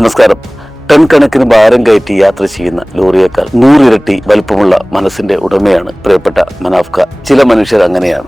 നമസ്കാരം. ടൺ കണക്കിന് ഭാരം കയറ്റി യാത്ര ചെയ്യുന്ന ലോറിയേക്കാൾ നൂറിരട്ടി വലിപ്പമുള്ള മനസ്സിന്റെ ഉടമയാണ് പ്രിയപ്പെട്ട മനാഫ്ക. ചില മനുഷ്യർ അങ്ങനെയാണ്.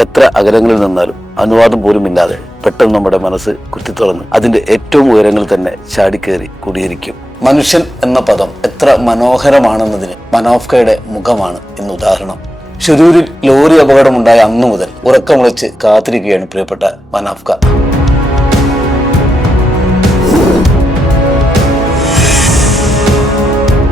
എത്ര അകലങ്ങളിൽ നിന്നാലും അനുവാദം പോലും ഇല്ലാതെ പെട്ടെന്ന് നമ്മുടെ മനസ്സ് കുത്തിത്തുറന്ന് അതിന്റെ ഏറ്റവും ഉയരങ്ങൾ തന്നെ ചാടിക്കേറി കുടിയിരിക്കും. മനുഷ്യൻ എന്ന പദം എത്ര മനോഹരമാണെന്നതിന് മനോഫ്കയുടെ മുഖമാണ് ഇന്ന് ഉദാഹരണം. ഷുരൂരിൽ ലോറി അപകടമുണ്ടായ അന്നു മുതൽ ഉറക്കമുളച്ച് കാത്തിരിക്കുകയാണ് പ്രിയപ്പെട്ട മനാഫ്ക.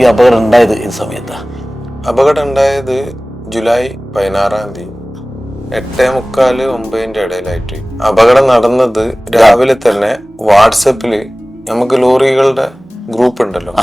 ചെറിയ അപകടം ഉണ്ടായത് ഈ സമയത്താ? അപകടം ഉണ്ടായത് ജൂലൈ പതിനാറാം തീയതി. എട്ടേ മുക്കാൽ ഒമ്പതിന്റെ ഇടയിലായിട്ട്. അപകടം നടന്നത് രാവിലെ തന്നെ വാട്സപ്പിൽ നമുക്ക് ലോറികളുടെ ഗ്രൂപ്പ് ഉണ്ടല്ലോ.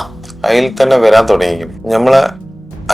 അതിൽ തന്നെ വരാൻ തുടങ്ങി നമ്മളെ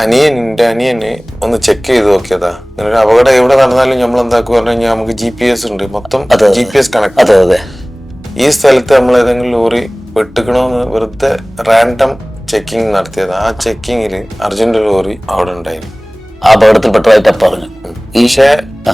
അനിയൻ എന്റെ അനിയന് ഒന്ന് ചെക്ക് ചെയ്ത് നോക്കിയതാ. അങ്ങനെ ഒരു അപകടം എവിടെ നടന്നാലും നമ്മൾ എന്താക്കുക പറഞ്ഞു കഴിഞ്ഞാൽ നമുക്ക് ജി പി എസ് ഉണ്ട്. മൊത്തം. ജി പി എസ് കണക്ട് ഈ സ്ഥലത്ത് നമ്മൾ ഏതെങ്കിലും ലോറി വെട്ടുക്കണോന്ന് വെറുതെ റാൻഡം ചെക്കിംഗ് നടത്തിയത്. ആ ചെക്കിങ്ങിൽ അർജന്റ് ലോറി അവിടെ ഉണ്ടായിരുന്നു. അപകടത്തിൽപ്പെട്ടതായിട്ട് പറഞ്ഞു. പക്ഷേ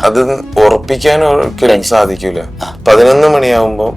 അത് ഉറപ്പിക്കാൻ ഒരിക്കലും സാധിക്കൂല. പതിനൊന്ന് മണിയാവുമ്പോ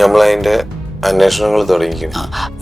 നമ്മളതിന്റെ അന്വേഷണങ്ങൾ തുടങ്ങിക്കും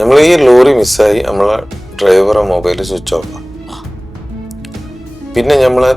നമ്മൾ ഈ ലോറി മിസ്സായി നമ്മളെ ഡ്രൈവറെ മൊബൈൽ സ്വിച്ച് ഓഫ്. പിന്നെ നമ്മളെ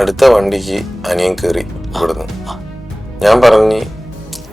അടുത്ത വണ്ടിക്ക് അനിയൻ കയറി ഇവിടുന്ന്. ഞാൻ പറഞ്ഞു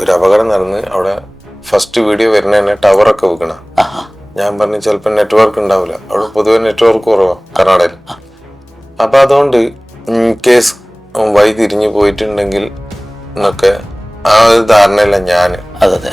ഒരു അപകടം നടന്ന് അവിടെ ഫസ്റ്റ് വീഡിയോ വരുന്ന തന്നെ ടവറൊക്കെ വെക്കണ. ഞാൻ പറഞ്ഞു ചിലപ്പോൾ നെറ്റ്വർക്ക് ഉണ്ടാവില്ല അവിടെ പൊതുവെ നെറ്റ്വർക്ക് കുറവാണ് കർണാടകയിൽ. അപ്പൊ അതുകൊണ്ട് കേസ് വഴി തിരിഞ്ഞു പോയിട്ടുണ്ടെങ്കിൽ എന്നൊക്കെ ആ ഒരു ധാരണയില്ല ഞാൻ.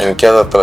എനിക്കത് അത്ര.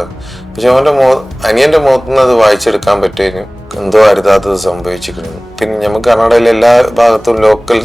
പക്ഷെ അവന്റെ മോ അനിയന്റെ മുഖത്ത് നിന്ന് അത് വായിച്ചെടുക്കാൻ പറ്റുമായിരുന്നു എന്തോ അരുതാത്തത് സംഭവിച്ചിരിക്കുന്നു. പിന്നെ നമുക്ക് കർണാടകയിലെ എല്ലാ ഭാഗത്തും ലോക്കൽ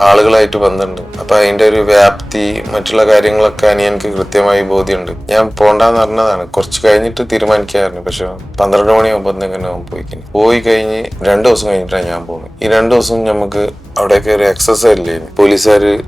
ആളുകളായിട്ട് ബന്ധമുണ്ട്. അപ്പൊ അതിന്റെ ഒരു വ്യാപ്തി മറ്റുള്ള കാര്യങ്ങളൊക്കെ അനിയനക്ക് കൃത്യമായി ബോധ്യമുണ്ട്. ഞാൻ പോണ്ടെന്ന് പറഞ്ഞതാണ്. കുറച്ച് കഴിഞ്ഞിട്ട് തീരുമാനിക്കാറുണ്ട് പക്ഷെ പന്ത്രണ്ട് മണിയാകുമ്പോൾ തന്നെ അവൻ പോയിക്കുന്നു പോയി കഴിഞ്ഞ് രണ്ടു ദിവസം കഴിഞ്ഞിട്ടാണ് ഞാൻ പോകുന്നത് ഈ രണ്ടു ദിവസം നമുക്ക് അവിടെ ഒരു എക്സസൈസ് ഇല്ലേ പോലീസുകാർ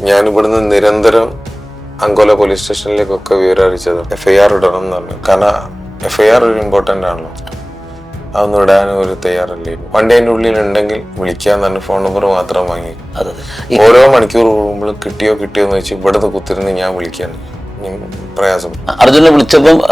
ഞാൻ- ഇവിടുന്ന് നിരന്തരം അങ്കോല പോലീസ് സ്റ്റേഷനിലേക്കൊക്കെ വിവരം അറിയിച്ചത് എഫ് ഐ ആർ ഇടണം എന്ന് പറഞ്ഞു. കാരണം എഫ് ഐ ആർ ഒരു ഇമ്പോർട്ടന്റ് ആണല്ലോ. അതൊന്നും ഇടാൻ ഒരു തയ്യാറല്ലേ? വണ്ടി അതിന്റെ ഉള്ളിൽ ഉണ്ടെങ്കിൽ വിളിക്കാൻ തന്നെ ഫോൺ നമ്പർ മാത്രം വാങ്ങി. ഓരോ മണിക്കൂർ കൂടുമ്പോഴും കിട്ടിയോ കിട്ടിയോ എന്ന് വെച്ച് ഇവിടുന്ന് കുത്തിരുന്ന് ഞാൻ വിളിക്കാണ്. പ്രയാസം. അർജുനെ വിളിച്ചപ്പം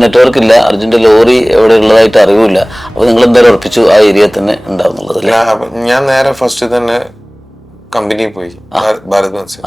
നെറ്റ്വർക്ക് ഇല്ല. അർജുന്റെ ലോറി എവിടെ ഉള്ളതായിട്ട് അറിവില്ല. അപ്പൊ നിങ്ങൾ എന്തായാലും ഉറപ്പിച്ചു ആ ഏരിയ തന്നെ ഉണ്ടാവുന്നുള്ളത് ഞാൻ നേരെ ഫസ്റ്റ് തന്നെ കമ്പനിയിൽ പോയി. ഭാര- ഭാരത് ബൻസ്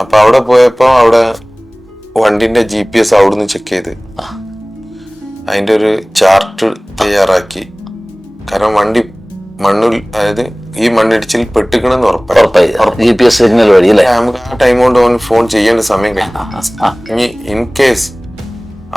അപ്പൊ അവിടെ പോയപ്പോ അവിടെ വണ്ടിന്റെ ജി പി എസ് അവിടുന്ന് ചെക്ക് ചെയ്ത്. അതിന്റെ ഒരു ചാർട്ട് തയ്യാറാക്കി. കാരണം വണ്ടി മണ്ണിൽ അതായത് ഈ മണ്ണിടിച്ചിൽ പെട്ടിക്കണമെന്ന് ഉറപ്പായി. ഉറപ്പായി. ജി പി എസ് സിഗ്നൽ വഴി അല്ലേ? നമുക്ക് ആ ടൈം കൊണ്ട് അവൻ ഫോൺ ചെയ്യേണ്ട സമയം കഴിഞ്ഞു. ഇനി ഇൻ കേസ്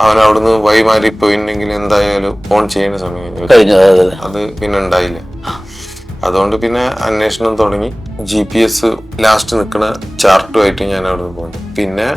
അവൻ അവിടുന്ന് വൈമാറി പോയിട്ടുണ്ടെങ്കിൽ എന്തായാലും ഫോൺ ചെയ്യേണ്ട സമയം കഴിഞ്ഞു. അതെ പിന്നെ ഉണ്ടായില്ല. അതുകൊണ്ട് പിന്നെ അന്വേഷണം തുടങ്ങി. ജി പി എസ് ലാസ്റ്റ് നിൽക്കുന്ന ചാർട്ടുമായിട്ട് ഞാൻ അവിടെ നിന്ന് പോന്നു. പിന്നെ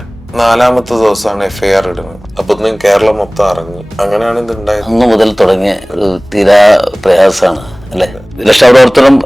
നാലാമത്തെ ദിവസമാണ് എഫ് ഐ ആർ ഇടുന്നത്. അപ്പൊ ഇന്ന് കേരളം മൊത്തം അറിഞ്ഞു. അങ്ങനെയാണ് ഇത് ഉണ്ടായത്. അന്ന് മുതൽ തുടങ്ങിയ ഒരു തീരാ പ്രയാസമാണ് അല്ലെ? രക്ഷാപ്രവർത്തനം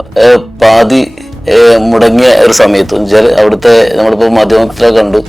പാതി മുടങ്ങിയ ഒരു സമയത്ത് വെച്ചാൽ അവിടുത്തെ നമ്മളിപ്പോൾ മാധ്യമത്തിലെ കണ്ടു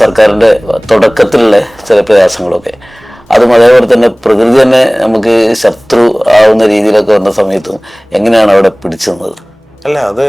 സർക്കാരിന്റെ തുടക്കത്തിലുള്ള ചില പ്രയാസങ്ങളൊക്കെ. അതും അതേപോലെ തന്നെ പ്രകൃതി തന്നെ നമുക്ക് ശത്രു ആവുന്ന രീതിയിലൊക്കെ വന്ന സമയത്തും എങ്ങനെയാണ് അവിടെ പിടിച്ചു നിന്നത് അല്ല അത്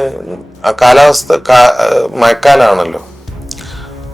ആ കാലാവസ്ഥ മഴക്കാലാണല്ലോ.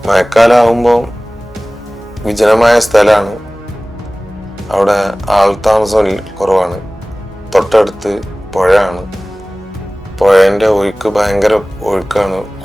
മഴക്കാലാവുമ്പോൾ വിജനമായ സ്ഥലമാണ് അവിടെ ആൾ താമസം കുറവാണ്. തൊട്ടടുത്ത് പുഴയാണ്. പുഴന്റെ ഒഴുക്ക് ഭയങ്കര ഒഴുക്കാണ്.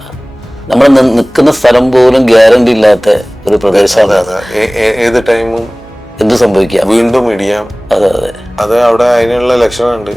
നമ്മൾ നിൽക്കുന്ന സ്ഥലം പോലും ഗ്യാരണ്ടി ഇല്ലാത്ത ഒരു പ്രദേശമാണ്. ഏ- ഏത് ടൈമും എന്ത് സംഭവിക്കാം? വീണ്ടും ഇടിയാം. അതെ അതെ. അത് അവിടെ അതിനുള്ള ലക്ഷണമുണ്ട്.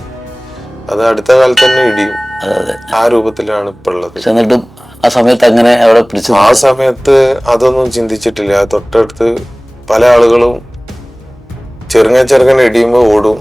അത് അടുത്ത കാലത്ത് തന്നെ ഇടിയും. ആ രൂപത്തിലാണ് ഇപ്പൊ ഉള്ളത്. എന്നിട്ടും ആ സമയത്ത് അങ്ങനെ അവിടെ പിടിച്ചു ആ സമയത്ത് അതൊന്നും ചിന്തിച്ചിട്ടില്ല. തൊട്ടടുത്ത് പല ആളുകളും ചെറുങ്ങ ചെറുങ്ങനെ ഇടിയുമ്പോ ഓടും.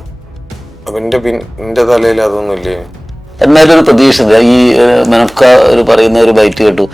അവന്റെ എന്റെ പിൻ എന്റെ തലയിൽ അതൊന്നും ഇല്ലേ? എന്നാലും ഒരു പ്രതീക്ഷ ഈ മനക്ക മനഫ്ക ഒരു പറയുന്ന ഒരു ബൈറ്റ് കേട്ടു.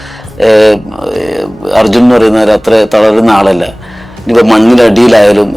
അർജുൻ എന്ന് പറയുന്നവർ അത്ര തളരുന്ന ആളല്ല. ഇനിയിപ്പോൾ മണ്ണിനടിയിലായാലും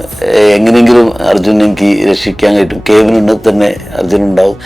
എങ്ങനെയെങ്കിലും അർജുൻ എനിക്ക് രക്ഷിക്കാൻ കിട്ടും കേവിനുണ്ടെങ്കിൽ തന്നെ അർജുൻ ഉണ്ടാവും.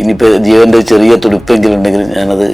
ഇനിയിപ്പോൾ ജീവന്റെ ചെറിയ തുടുപ്പെങ്കിലും ഉണ്ടെങ്കിൽ ഞാനത്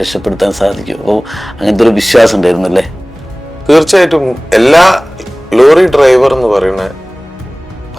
രക്ഷപ്പെടുത്താൻ സാധിക്കും. അപ്പോൾ അങ്ങനത്തെ ഒരു വിശ്വാസം ഉണ്ടായിരുന്നു അല്ലേ തീർച്ചയായിട്ടും എല്ലാ ലോറി ഡ്രൈവർ എന്ന് പറയുന്ന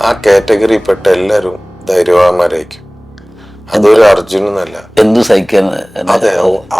ആ കാറ്റഗറിയിൽപ്പെട്ട എല്ലാവരും ധൈര്യവാന്മാരായിരിക്കും. അതൊരു അർജുനല്ല എന്തു സഹിക്കാൻ അതെ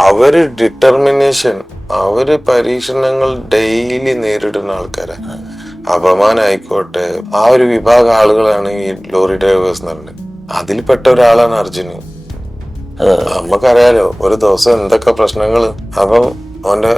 അവർ ഡിറ്റർമിനേഷൻ അവർ പരീക്ഷണങ്ങൾ ഡെയിലി നേരിടുന്ന ആൾക്കാരാണ് അപമാനായിക്കോട്ടെ ആ ഒരു വിഭാഗം ആളുകളാണ് ഈ ലോറി ഡ്രൈവേഴ്സ് എന്ന് പറഞ്ഞത് അതിൽപ്പെട്ട ഒരാളാണ് അർജുന്. നമുക്കറിയാലോ ഒരു ദിവസം എന്തൊക്കെ പ്രശ്നങ്ങൾ അപ്പം അവന്റെ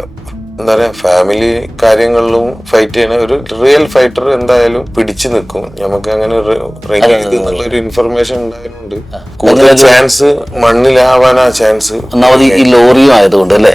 എന്താ പറയാ ഫാമിലി കാര്യങ്ങളിലും ഫൈറ്റ് ചെയ്യണ ഒരു റിയൽ ഫൈറ്റർ എന്തായാലും പിടിച്ചു നിൽക്കും. നമുക്ക് അങ്ങനെ എന്നുള്ള ഒരു ഇൻഫർമേഷൻ ഉണ്ടായതുകൊണ്ട് കൂടുതൽ ചാൻസ് മണ്ണിലാവാൻ ആ ചാൻസ് ഒന്നാമത് ഈ ലോറിയും ആയതുകൊണ്ട് അല്ലേ?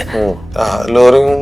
ആ ലോറിയും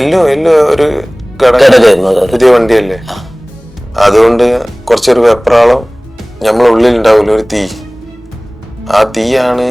എല്ലോ എല്ലോ ഒരു. പുതിയ വണ്ടിയല്ലേ? അതുകൊണ്ട് കുറച്ചൊരു വെപ്രാളം നമ്മളെ ഉള്ളിൽ ഉണ്ടാവില്ല ഒരു തീ. ആ തീയാണ്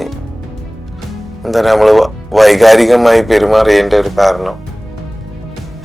എന്താ പറയുക നമ്മൾ വൈകാരികമായി പെരുമാറിയതിന്റെ ഒരു കാരണം.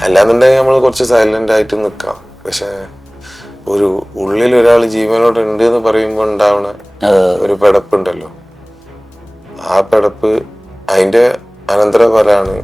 അല്ലാന്നുണ്ടെങ്കിൽ നമ്മൾ കുറച്ച് സൈലന്റ് ആയിട്ട് നിൽക്കാം പക്ഷെ ഒരു ഉള്ളിൽ ഒരാൾ ജീവനോട് ഉണ്ട് എന്ന് പറയുമ്പോൾ ഉണ്ടാവണ ഒരു പിടപ്പുണ്ടല്ലോ. ആ പിടപ്പ് അതിന്റെ അനന്തരഫലാണ്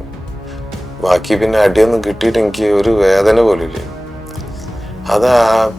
ബാക്കി പിന്നെ അടിയൊന്നും കിട്ടിയിട്ട് എനിക്ക് ഒരു വേദന പോലും ഇല്ല അതാ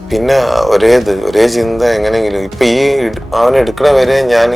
പിന്നെ ഒരേ ഇത് ഒരേ ചിന്ത എങ്ങനെയെങ്കിലും. ഇപ്പൊ ഈ അവൻ എടുക്കണ വരെ ഞാൻ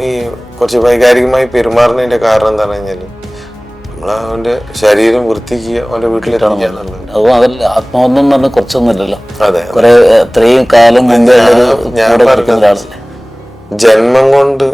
ഈ കുറച്ച് വൈകാരികമായി പെരുമാറുന്നതിന്റെ കാരണം എന്താണെന്ന് കഴിഞ്ഞാൽ നമ്മളവന്റെ ശരീരം വൃത്തിക്ക് അവന്റെ അതും അതല്ല എന്ന് കുറച്ചൊന്നുമില്ലല്ലോ. അതെ കുറെ അത്രയും കാലം മുമ്പേ ഞാൻ പറഞ്ഞത് ജന്മം കൊണ്ട്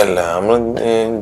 അല്ല നമ്മൾ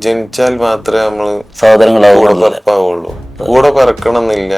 ജനിച്ചാൽ മാത്രമേ നമ്മൾ സഹോദരങ്ങളാവുള്ളൂ കൂടെ പറക്കണം എന്നില്ല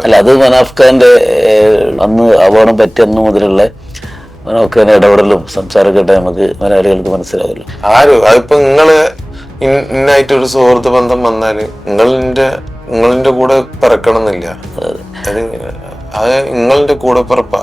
അല്ല അത് മനാഫ് ഖാന്റെ ഏഹ്, അന്ന് അപകടം പറ്റിയ അന്ന് മുതലുള്ള മനാഫ് ഖാന്റെ ഇടപെടലും സംസാരമൊക്കെ കേട്ട നമുക്ക് മലയാളികൾക്ക് മനസ്സിലാവില്ല ആരും? അതിപ്പോ നിങ്ങൾ ഇൻ- ഇന്നായിട്ട് ഒരു സുഹൃത്ത് ബന്ധം വന്നാൽ നിങ്ങളിന്റെ നിങ്ങളിന്റെ കൂടെ പിറക്കണം എന്നില്ല അത്. നിങ്ങളുടെ കൂടെ പിറപ്പാ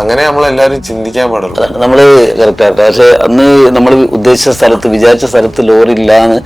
അങ്ങനെ നമ്മൾ എല്ലാരും ചിന്തിക്കാൻ പാടുള്ളൂ. നമ്മൾ കറക്റ്റ് ആയിട്ട് പക്ഷെ അന്ന് നമ്മൾ ഉദ്ദേശിച്ച സ്ഥലത്ത് വിചാരിച്ച സ്ഥലത്ത് ലോറി ഇല്ലാന്ന്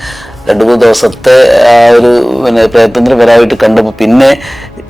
രണ്ടു മൂന്ന് ദിവസത്തെ ആ ഒരു പിന്നെ പ്രയത്നത്തിന് വരായിട്ട് കണ്ടപ്പോൾ പിന്നെ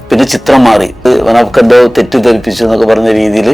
പിന്നെ ചിത്രം മാറി. നമുക്ക് എന്തോ തെറ്റിദ്ധരിപ്പിച്ചു എന്നൊക്കെ പറഞ്ഞ രീതിയിൽ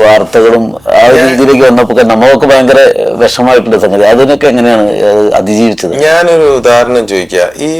വാർത്തകളും ആ ഒരു രീതിയിലേക്ക് വന്നപ്പോൾ നമ്മളൊക്കെ ഭയങ്കര വിഷമായിട്ടുള്ള സംഗതി. അതിനൊക്കെ എങ്ങനെയാണ് അത് അതിജീവിച്ചത്? ഞാനൊരു ഉദാഹരണം ചോദിക്കുക ഈ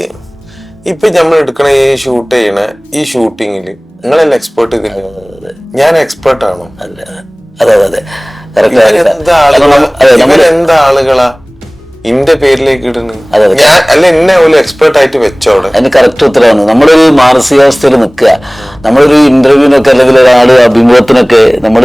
ഇപ്പൊ നമ്മൾ എടുക്കണ ഈ ഷൂട്ട് ചെയ്യണ ഈ ഷൂട്ടിങ്ങിൽ നിങ്ങളല്ല എക്സ്പേർട്ട് ഇതിൽ ഞാൻ എക്സ്പേർട്ട് ആണോ? അതെ അതെ കറക്റ്റ് എന്താ ആളുകളാ? ഇന്റെ പേരിലേക്ക് ഇടുന്നു. അതെ, ഞാൻ അല്ല എന്നെ ഒരു എക്സ്പെർട്ട് ആയിട്ട് വെച്ചോടെ അതിന് കറക്റ്റ് ഉത്തരവാണ് നമ്മളൊരു മാനസികാവസ്ഥയിൽ നിൽക്കുക. നമ്മളൊരു ഇന്റർവ്യൂവിനൊക്കെ അല്ലെങ്കിൽ ഒരാൾ അഭിമുഖത്തിനൊക്കെ നമ്മൾ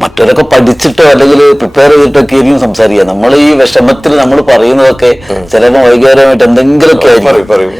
മറ്റവരൊക്കെ പഠിച്ചിട്ടോ അല്ലെങ്കിൽ പ്രിപ്പയർ ചെയ്തിട്ടൊക്കെ ആയിരിക്കും സംസാരിക്കുക. നമ്മൾ ഈ വിഷമത്തിൽ നമ്മൾ പറയുന്നതൊക്കെ ചിലപ്പോൾ വൈകാരികമായിട്ട് എന്തെങ്കിലുമൊക്കെ ആയിരിക്കും. പറയൂ. പറയൂ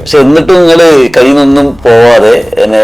പക്ഷെ എന്നിട്ടും നിങ്ങൾ കയ്യിൽ നിന്നും പോവാതെ എന്നെ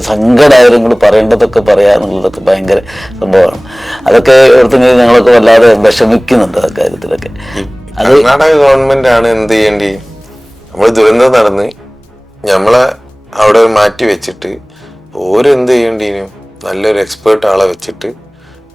സങ്കടമായാലും കൂടി പറയേണ്ടതൊക്കെ പറയാന്നുള്ളതൊക്കെ ഭയങ്കര സംഭവമാണ്. അതൊക്കെ ഓർത്തിങ്ങനെ ഞങ്ങളൊക്കെ വല്ലാതെ വിഷമിക്കുന്നുണ്ട് ആ കാര്യത്തിലൊക്കെ. കർണാടക ഗവൺമെന്റ് ആണ് എന്ത് ചെയ്യേണ്ടി? നമ്മൾ ദുരന്തം നടന്ന് നമ്മളെ അവിടെ മാറ്റി വെച്ചിട്ട് ഓരെന്ത് ചെയ്യേണ്ടീനും? നല്ലൊരു എക്സ്പേർട്ട് ആളെ വെച്ചിട്ട്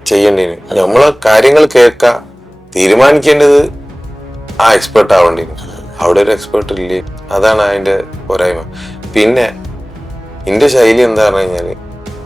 ചെയ്യേണ്ടീന് നമ്മളെ കാര്യങ്ങൾ കേൾക്ക തീരുമാനിക്കേണ്ടത് ആ എക്സ്പേർട്ട് ആവേണ്ടിന്. അവിടെ ഒരു എക്സ്പേർട്ട് ഇല്ലേ? അതാണ് അതിന്റെ പോരായ്മ. പിന്നെ എന്റെ ശൈലി എന്താ പറഞ്ഞു കഴിഞ്ഞാൽ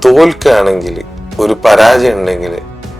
തോൽക്കുകയാണെങ്കിൽ ഒരു പരാജയം ഉണ്ടെങ്കിൽ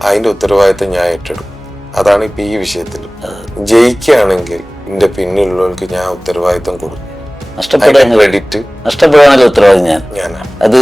അതിന്റെ ഉത്തരവാദിത്തം ഞാൻ ഏറ്റെടുക്കും. അതാണ് ഇപ്പൊ ഈ വിഷയത്തിൽ ജയിക്കുകയാണെങ്കിൽ എന്റെ പിന്നിലുള്ളവർക്ക് ഞാൻ ഉത്തരവാദിത്തം കൊടുക്കും. ക്രെഡിറ്റ് ഞാൻ. അത്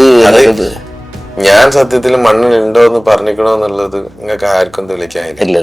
ഞാൻ സത്യത്തിൽ മണ്ണിൽ ഉണ്ടോ എന്ന് പറഞ്ഞിക്കണോ എന്നുള്ളത് നിങ്ങൾക്ക് ആർക്കും തെളിക്കാനില്ല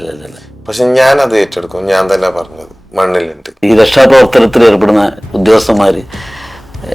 പക്ഷെ ഞാൻ അത് ഏറ്റെടുക്കും. ഞാൻ തന്നെ പറഞ്ഞത്. മണ്ണിലുണ്ട് ഈ രക്ഷാപ്രവർത്തനത്തിൽ ഏർപ്പെടുന്ന ഉദ്യോഗസ്ഥന്മാര്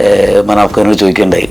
ഏഹ് ചോദിക്കണ്ടായി.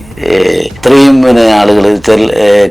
ഇത്രയും പിന്നെ ആളുകൾ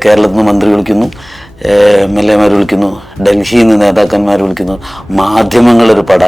കേരളത്തിൽ നിന്ന് മന്ത്രി വിളിക്കുന്നു എം എൽ എമാർ വിളിക്കുന്നു ഡൽഹിയിൽ നിന്ന് നേതാക്കന്മാർ വിളിക്കുന്നു. മാധ്യമങ്ങളൊരു പട.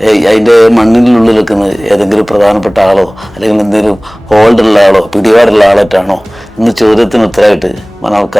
അതിന്റെ മണ്ണിനുള്ളിൽ നിൽക്കുന്ന ഏതെങ്കിലും പ്രധാനപ്പെട്ട ആളോ അല്ലെങ്കിൽ എന്തെങ്കിലും ഹോൾഡുള്ള ആളോ പിടിപാടുള്ള ആളായിട്ടാണോ എന്ന ചോദ്യത്തിന് ഉത്തരമായിട്ട് മനോക്ക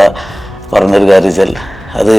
പറഞ്ഞൊരു കാര്യം വെച്ചാൽ അത്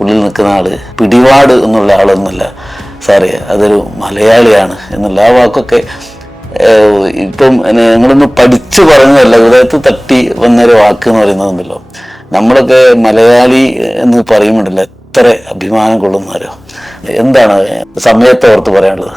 ഉള്ളിൽ നിൽക്കുന്ന ആൾ പിടിപാട് എന്നുള്ള ആളൊന്നുമല്ല. സാറേ അതൊരു മലയാളിയാണ് എന്നുള്ള ആ വാക്കൊക്കെ ഇപ്പം ഞങ്ങളൊന്ന് പഠിച്ചു പറഞ്ഞതല്ല ഹൃദയത്തിൽ തട്ടി വന്നൊരു വാക്ക് എന്ന് പറയുന്നതുണ്ടല്ലോ നമ്മളൊക്കെ മലയാളി എന്ന് പറയുമ്പോണ്ടല്ലോ എത്ര അഭിമാനം കൊള്ളുന്നവരോ? എന്താണ് സമയത്തെ ഓർത്ത് പറയാനുള്ളത്?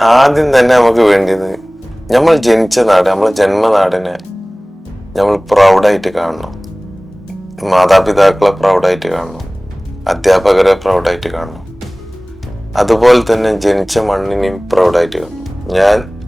ആദ്യം തന്നെ നമുക്ക് വേണ്ടിയത് നമ്മൾ ജനിച്ച നാട് നമ്മളെ ജന്മനാടിനെ നമ്മൾ പ്രൗഡായിട്ട് കാണണം. മാതാപിതാക്കളെ പ്രൗഡായിട്ട് കാണണം. അധ്യാപകരെ പ്രൗഡായിട്ട് കാണണം. അതുപോലെ തന്നെ ജനിച്ച മണ്ണിനെയും പ്രൗഡായിട്ട് കാണണം. ഞാൻ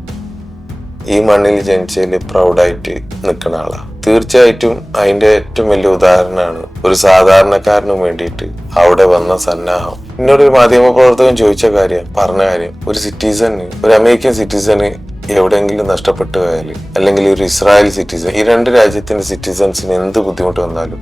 ഈ മണ്ണിൽ ജനിച്ചതിൽ പ്രൗഡായിട്ട് നിൽക്കുന്ന ആളാ. തീർച്ചയായിട്ടും അതിന്റെ ഏറ്റവും വലിയ ഉദാഹരണമാണ് ഒരു സാധാരണക്കാരന് വേണ്ടിയിട്ട് അവിടെ വന്ന സന്നാഹം. എന്നോട് ഒരു മാധ്യമ പ്രവർത്തകൻ ചോദിച്ച കാര്യം പറഞ്ഞ കാര്യം ഒരു സിറ്റിസന് ഒരു അമേരിക്കൻ സിറ്റിസന് എവിടെയെങ്കിലും നഷ്ടപ്പെട്ടു പോയാൽ അല്ലെങ്കിൽ ഒരു ഇസ്രായേൽ സിറ്റിസൺ ഈ രണ്ട് രാജ്യത്തിന്റെ സിറ്റിസൺസിന് എന്ത് ബുദ്ധിമുട്ട് വന്നാലും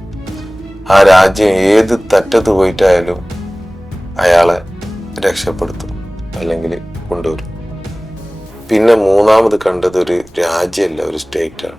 ആ രാജ്യം ഏത് തറ്റത്ത് പോയിട്ടായാലും അയാളെ രക്ഷപ്പെടുത്തും അല്ലെങ്കിൽ കൊണ്ടുവരും. പിന്നെ മൂന്നാമത് കണ്ടത് ഒരു രാജ്യമല്ല ഒരു സ്റ്റേറ്റാണ്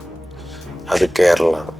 അത് കേരളമാണ്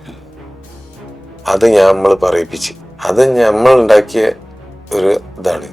അത് നമ്മൾ പറയിപ്പിച്ച്. അത് നമ്മൾ ഉണ്ടാക്കിയ ഒരു ഇതാണ്.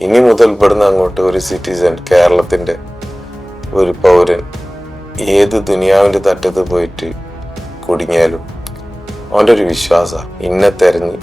ഇനി മുതൽ ഇവിടുന്ന് അങ്ങോട്ട് ഒരു സിറ്റിസൺ കേരളത്തിന്റെ ഒരു പൗരൻ ഏത് ദുനിയാവിന്റെ തട്ടത്ത് പോയിട്ട് കുടുങ്ങിയാലും അവന്റെ ഒരു വിശ്വാസമാണ് ഇന്നെ തെരഞ്ഞ്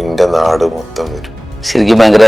എന്റെ നാട് മൊത്തം വരും. ശരിക്കും ഭയങ്കര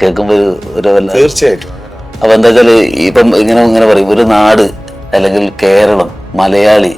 കേൾക്കുമ്പോൾ ഒരു തീർച്ചയായിട്ടും. അപ്പം എന്താ വെച്ചാൽ ഇപ്പം ഇങ്ങനെ ഇങ്ങനെ പറയും ഒരു നാട് അല്ലെങ്കിൽ കേരളം മലയാളി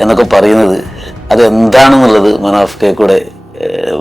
എന്നൊക്കെ പറയുന്നത് അതെന്താണെന്നുള്ളത് മനോഫ്കെ കൂടെ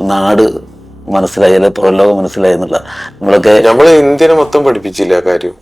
നാട് മനസ്സിലായി അല്ലെ പുറംലോകം മനസ്സിലായി എന്നുള്ള നമ്മളൊക്കെ നമ്മൾ ഇന്ത്യനെ മൊത്തം പഠിപ്പിച്ചില്ല കാര്യം?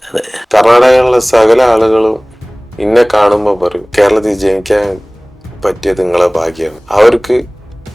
കർണാടകയിലുള്ള സകല ആളുകളും ഇന്നെ കാണുമ്പോ പറയും കേരളത്തിൽ ജനിക്കാൻ പറ്റിയത് നിങ്ങളെ ഭാഗ്യമാണ് അവർക്ക്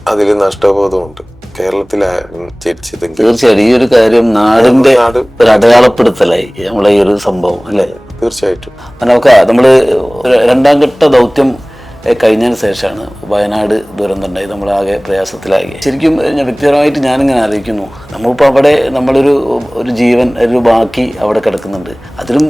അതിൽ നഷ്ടബോധമുണ്ട്. തീർച്ചയായിട്ടും. ഈ ഒരു കാര്യം നാടിന്റെ നാട് ഒരു അടയാളപ്പെടുത്തലായി നമ്മളെ ഈ ഒരു സംഭവം അല്ലേ? തീർച്ചയായിട്ടും. നമുക്ക് നമ്മൾ ഒരു രണ്ടാം ഘട്ട ദൗത്യം കഴിഞ്ഞതിന് ശേഷമാണ് വയനാട് ദുരന്തം ഉണ്ടായി നമ്മളാകെ പ്രയാസത്തിലായി. ശരിക്കും വ്യക്തിപരമായിട്ട് ഞാനിങ്ങനെ ആലോചിക്കുന്നു. നമ്മളിപ്പോൾ അവിടെ നമ്മളൊരു ഒരു ജീവൻ ഒരു ബാക്കി അവിടെ കിടക്കുന്നുണ്ട്. അതിലും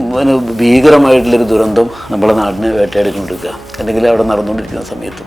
ഭീകരമായിട്ടുള്ളൊരു ദുരന്തം നമ്മളെ നാടിനെ വേട്ടയാടിക്കൊണ്ടിരിക്കുക. അല്ലെങ്കിൽ അവിടെ നടന്നുകൊണ്ടിരിക്കുന്ന സമയത്ത്.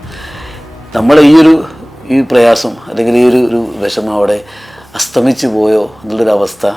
നമ്മൾ ഈ ഒരു ഈ പ്രയാസം അല്ലെങ്കിൽ ഈ ഒരു ഒരു വിഷമം അവിടെ അസ്തമിച്ചു പോയോ എന്നുള്ളൊരു അവസ്ഥ.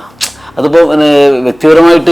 അതിപ്പോൾ പിന്നെ വ്യക്തിപരമായിട്ട്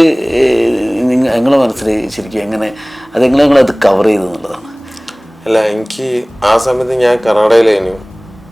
എങ്ങനെ മനസ്സിൽ ശരിക്കും എങ്ങനെ അതെങ്ങനെ നിങ്ങളത് കവർ ചെയ്തു എന്നുള്ളതാണ്. അല്ല എനിക്ക് ആ സമയത്ത് ഞാൻ കർണാടകയിലായിരുന്നു.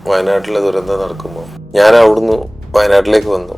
വയനാട്ടിലെ ദുരന്തം നടക്കുമ്പോൾ ഞാൻ അവിടുന്ന് വയനാട്ടിലേക്ക് വന്നു.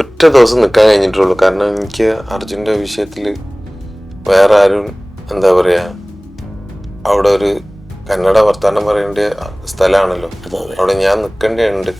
ഒറ്റ ദിവസം നിൽക്കാൻ കഴിഞ്ഞിട്ടുള്ളൂ. കാരണം എനിക്ക് അർജുന്റെ വിഷയത്തിൽ വേറെ ആരും എന്താ പറയുക അവിടെ ഒരു കന്നഡ വർത്താനം പറയേണ്ട സ്ഥലമാണല്ലോ അവിടെ ഞാൻ നിൽക്കേണ്ടതുണ്ട്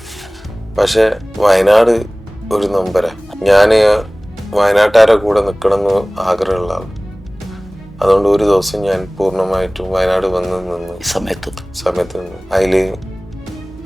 പക്ഷെ വയനാട് ഒരു നമ്പര. ഞാൻ വയനാട്ടുകാരെ കൂടെ നിൽക്കണമെന്ന് ആഗ്രഹമുള്ള ആൾ അതുകൊണ്ട് ഒരു ദിവസം ഞാൻ പൂർണമായിട്ടും വയനാട് വന്ന് നിന്ന്. ഈ സമയത്ത്? സമയത്ത് നിന്ന്. അതിൽ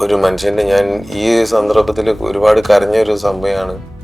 ഒരു മനുഷ്യന്റെ ഞാൻ ഈ സന്ദർഭത്തിൽ ഒരുപാട് കരഞ്ഞ ഒരു സംഭവമാണ്.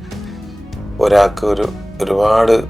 ഒരാൾക്ക് ഒരു ഒരുപാട്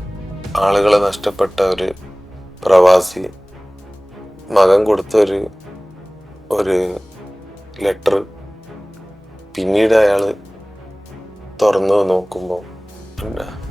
ആളുകളെ നഷ്ടപ്പെട്ട ഒരു പ്രവാസി മകൻ കൊടുത്ത ഒരു ഒരു ലെറ്റർ പിന്നീട് അയാൾ തുറന്നു നോക്കുമ്പോൾ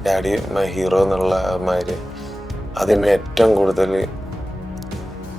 ഡാഡി മൈ ഹീറോ എന്നുള്ള മാതിരി. അതിനെ ഏറ്റവും കൂടുതൽ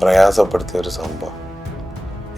പ്രയാസപ്പെടുത്തിയ ഒരു സംഭവം.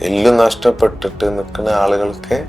എല്ലാം നഷ്ടപ്പെട്ടിട്ട് നിൽക്കുന്ന ആളുകൾക്ക്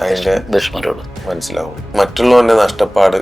അതിന്റെ വിഷമരോട് മനസ്സിലാവും. മറ്റുള്ളവന്റെ നഷ്ടപ്പാട്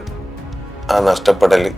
ആ നഷ്ടപ്പെടൽ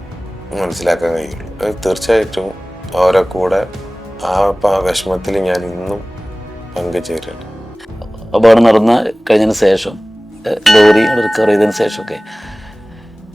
മനസ്സിലാക്കാൻ കഴിയുള്ളൂ. അത് തീർച്ചയായിട്ടും അവരെ കൂടെ ആ വിഷമത്തിൽ ഞാൻ ഇന്നും പങ്കുചേരുന്നുണ്ട്. അപകടം നടന്ന കഴിഞ്ഞതിന് ശേഷം ലോറി റിക്കവർ ചെയ്തതിന് ശേഷമൊക്കെ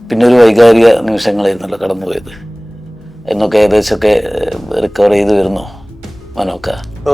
പിന്നെ ഒരു വൈകാരിക നിമിഷങ്ങളായിരുന്നല്ലോ കടന്നുപോയത്. എന്നൊക്കെ ഏകദേശമൊക്കെ റിക്കവർ ചെയ്ത് വരുന്നു മനോക്ക. ഓ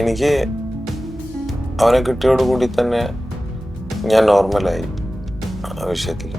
എനിക്ക് അവനെ കിട്ടിയോട് കൂടി തന്നെ ഞാൻ നോർമലായി ആ വിഷയത്തിൽ.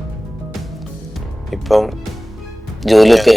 ഇപ്പം ജോലിയൊക്കെ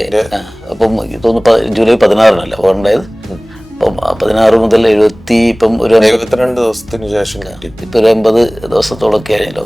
അപ്പം തോന്നുന്നു ജൂലൈ പതിനാറിനല്ല ഉണ്ടായത്? അപ്പം പതിനാറ് മുതൽ എഴുപത്തി ഇപ്പം ഒരു എഴുപത്തിരണ്ട് ദിവസത്തിന് ശേഷം ഇപ്പം ഒരു എൺപത് ദിവസത്തോളൊക്കെ ആയല്ലോ.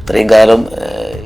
ഇത്രയും കാലം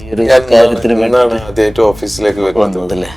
ഈ ഒരു കാര്യത്തിന് വേണ്ടി ആദ്യമായിട്ട് ഓഫീസിലേക്ക് വന്നതല്ലേ?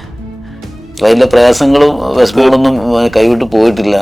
അതിലെ പ്രയാസങ്ങളും വിഷമങ്ങളൊന്നും കൈവിട്ട് പോയിട്ടില്ല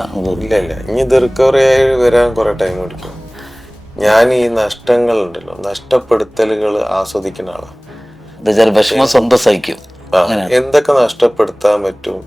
ഇല്ല ഇല്ല. ഇനി ഇത് റിക്കവറി ആയി വരാൻ കുറെ ടൈം എടുക്കും. ഞാൻ ഈ നഷ്ടങ്ങൾ ഉണ്ടല്ലോ നഷ്ടപ്പെടുത്തലുകൾ ആസ്വദിക്കുന്ന ആളാണ് വിഷമം സ്വന്തം സഹിക്കും. എന്തൊക്കെ നഷ്ടപ്പെടുത്താൻ പറ്റും?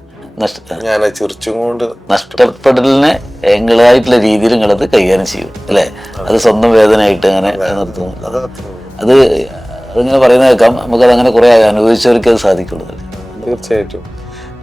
ഞാൻ ചിരിച്ചും കൊണ്ട് നഷ്ടപ്പെടലിനെ എങ്ങളായിട്ടുള്ള രീതിയിൽ നിങ്ങളത് കൈകാര്യം ചെയ്യും അല്ലേ? അത് സ്വന്തം വേദനയായിട്ട് അങ്ങനെ നിർത്തും അത് അത് അതിങ്ങനെ പറയുന്ന കേൾക്കാം. നമുക്കത് അങ്ങനെ കുറെ അനുഭവിച്ചവർക്ക് അത് സാധിക്കുള്ളൂ. തീർച്ചയായിട്ടും.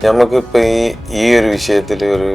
നമുക്കിപ്പോ ഈ ഈ ഒരു വിഷയത്തിൽ ഒരു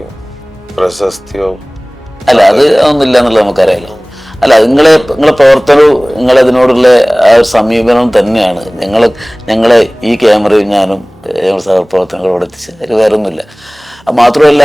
പ്രശസ്തിയോ അല്ല അത് ഒന്നുമില്ല എന്നുള്ളത് നമുക്കറിയാലോ. അല്ല നിങ്ങളെ നിങ്ങളെ പ്രവർത്തനവും നിങ്ങളതിനോടുള്ള ആ ഒരു സമീപനം തന്നെയാണ്. ഞങ്ങൾ ഞങ്ങളെ ഈ ക്യാമറയും ഞാനും ഞങ്ങൾ സഹപ്രവർത്തനങ്ങളോട് എത്തിച്ചത് അതിൽ വേറെ ഒന്നുമില്ല മാത്രമല്ല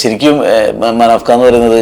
ശരിക്കും മനാഫ്ക എന്ന് പറയുന്നത്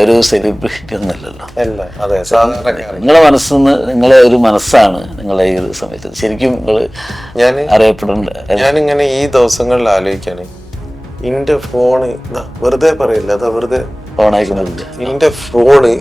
ഒരു സെലിബ്രിറ്റി ഒന്നല്ലല്ലോ അല്ല അതെ സാധാരണക്കാരൻ. നിങ്ങളെ നിങ്ങളെ ഒരു മനസ്സാണ് നിങ്ങളെ ഈ ഒരു സമയത്ത്. ശരിക്കും നിങ്ങൾ ഞാൻ അറിയപ്പെടേണ്ട ഞാനിങ്ങനെ ഈ ദിവസങ്ങളിൽ ആലോചിക്കാണ്. ഇന്റെ ഫോണ് വെറുതെ പറയില്ല അതാ വെറുതെ. ഓണായിക്കുന്നില്ല നിന്റെ ഫോണ്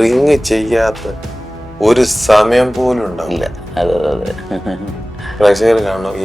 റിങ് ചെയ്യാത്ത ഒരു സമയം പോലും ഉണ്ടാവില്ല. അതെ അതെ പ്രേക്ഷകർ കാണണം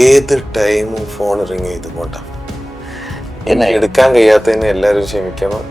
ഏത് ടൈമും ഫോൺ റിങ് ചെയ്ത് കൊണ്ടാ. എന്നെ എടുക്കാൻ കഴിയാത്തതിന് എല്ലാവരും ക്ഷമിക്കണം.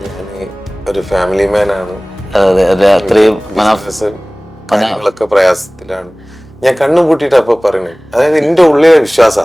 ഞാൻ ഒരു ഫാമിലി മാൻ ആണ്. അതെ അതെ അത്രയും കാര്യങ്ങളൊക്കെ പ്രയാസത്തിലാണ്. ഞാൻ കണ്ണും പൂട്ടിട്ട് അപ്പൊ പറയുന്നത് അതായത് എന്റെ ഉള്ളിലെ വിശ്വാസ.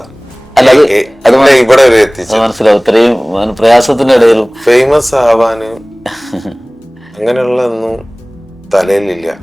ഇവിടെ വരെ എത്തിച്ചു മനസ്സിലാവും. ഇത്രയും മന- പ്രയാസത്തിന്റെ ഇടയിലും ഫേമസ് ആവാന് അങ്ങനെയുള്ളതൊന്നും തലയിലില്ല.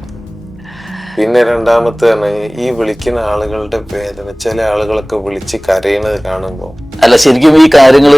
പിന്നെ രണ്ടാമത്തെ ഈ വിളിക്കുന്ന ആളുകളുടെ വേദന ചില ആളുകളൊക്കെ വിളിച്ച് കരയണത് കാണുമ്പോൾ അല്ല ശരിക്കും ഈ കാര്യങ്ങൾ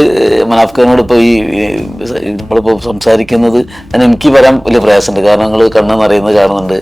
മനാഫ്ഖാനോട് ഇപ്പോൾ ഈ നമ്മളിപ്പോൾ സംസാരിക്കുന്നത് തന്നെ എനിക്ക് വരാൻ വലിയ പ്രയാസമുണ്ട്. കാരണം നിങ്ങൾ കണ്ണ് നിറയുന്നത് കാണുന്നുണ്ട്.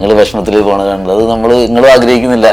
നിങ്ങൾ വിഷമത്തിൽ പോണ കാണുന്നത് അത് നമ്മൾ നിങ്ങൾ ആഗ്രഹിക്കുന്നില്ല.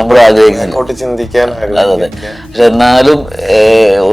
നമ്മൾ ആഗ്രഹിക്കുന്നില്ല. അതെ അതെ. പക്ഷെ എന്നാലും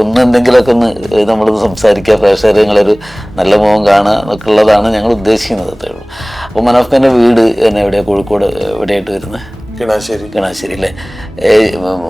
ഒന്ന് എന്തെങ്കിലുമൊക്കെ ഒന്ന് നമ്മളത് സംസാരിക്കുക പ്രേക്ഷകരെ നിങ്ങളൊരു നല്ല മുഖം കാണുക എന്നൊക്കെ ഉള്ളതാണ് ഞങ്ങൾ ഉദ്ദേശിക്കുന്നത് അത്രേ ഉള്ളൂ. അപ്പോൾ മനാഫ്ഖാന്റെ വീട് എന്നെ എവിടെയാണ് കോഴിക്കോട് എവിടെയായിട്ട് വരുന്നത്? കിണാശ്ശേരി. കിണാശ്ശേരി അല്ലേ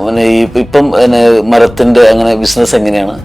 പിന്നെ ഈ ഇപ്പം പിന്നെ മരത്തിന്റെ അങ്ങനെ ബിസിനസ് എങ്ങനെയാണ്?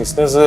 ബിസിനസ്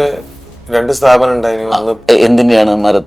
രണ്ട് സ്ഥാപനം ഉണ്ടായിരുന്നു. എന്തിനാണ് മരം?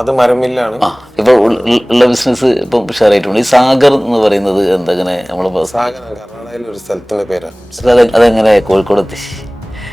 അത് മരമില്ലാണ് ഇപ്പൊ ഉള്ള ബിസിനസ് ഇപ്പൊ ഉഷാറായിട്ടുണ്ട്. ഈ സാഗർ എന്ന് പറയുന്നത് എന്തെങ്ങനെ? നമ്മൾ സാഗർ കർണാടകയിലെ ഒരു സ്ഥലത്തിന്റെ പേരാണ്. അത് അതെങ്ങനെ കോഴിക്കോട് എത്തി?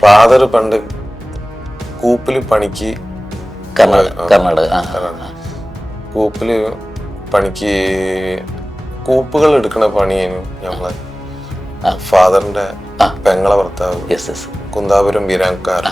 ഫാദർ പണ്ട് കൂപ്പിൽ പണിക്ക് കർണാടക കർണാടക ആ കൂപ്പിൽ പണിക്ക് കൂപ്പുകൾ എടുക്കുന്ന പണിയായിരുന്നു ഞമ്മളെ. ഫാദറിന്റെ പെങ്ങളെ ഭർത്താവ്. കുന്താപുരം വീരാങ്കാർ.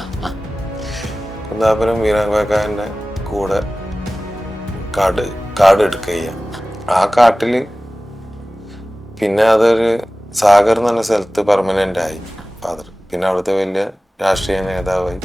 കുന്താപുരം വീരാങ്കാരന്റെ കൂടെ കാട് കാട് എടുക്കുക ആ കാട്ടിൽ പിന്നെ അതൊരു സാഗർ എന്ന് പറഞ്ഞ സ്ഥലത്ത് പെർമനന്റ് ആയി ഫാദർ പിന്നെ അവിടുത്തെ വലിയ രാഷ്ട്രീയ നേതാവായി.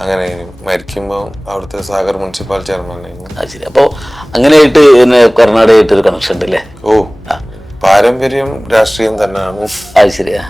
അങ്ങനെ മരിക്കുമ്പോൾ അവിടുത്തെ സാഗർ മുനിസിപ്പാൽ ചെയർമാൻ അത് ശരി. അപ്പോൾ അങ്ങനെയായിട്ട് പിന്നെ കർണാടകയായിട്ട് ഒരു കണക്ഷൻ ഉണ്ടല്ലേ? ഓ പാരമ്പര്യം രാഷ്ട്രീയം തന്നെയാണ്. അത് ശരിയാ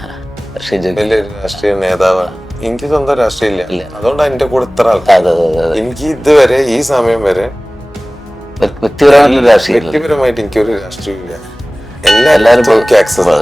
ഷിജു വലിയൊരു രാഷ്ട്രീയ നേതാവാണ് എനിക്ക് സ്വന്തം രാഷ്ട്രീയം ഇല്ല. അതുകൊണ്ട് എന്റെ കൂടെ ഇത്ര ആൾക്കാർ എനിക്ക് ഇതുവരെ ഈ സമയം വരെ വ്യക്തിപരമായിട്ട് വ്യക്തിപരമായിട്ടുള്ള രാഷ്ട്രീയം ഇല്ല വ്യക്തിപരമായിട്ട് എനിക്കൊരു രാഷ്ട്രീയമില്ല എല്ലാവരും ആക്സസ്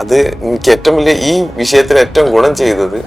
അത് എനിക്ക് ഏറ്റവും വലിയ ഈ വിഷയത്തിൽ ഏറ്റവും ഗുണം ചെയ്തത്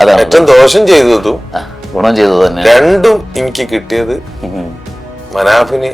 അതാണ്. ഏറ്റവും ദോഷം ചെയ്തതും ഗുണം ചെയ്തത് തന്നെ. രണ്ടും എനിക്ക് കിട്ടിയത് മനാഫിന്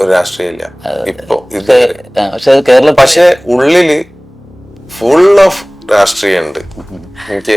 ഒരു രാഷ്ട്രീയമില്ല. ഇപ്പൊ ഇത് പക്ഷെ കേരള പക്ഷെ ഉള്ളിൽ ഫുൾ ഓഫ് രാഷ്ട്രീയമുണ്ട് എനിക്ക്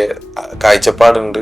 കാഴ്ചപ്പാടുണ്ട്.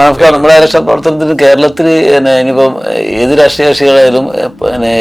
നമുക്ക് നമ്മുടെ രക്ഷാപ്രവർത്തനത്തിന് കേരളത്തിൽ ഇനിയിപ്പം ഏത് രാഷ്ട്രീയ കക്ഷികളായാലും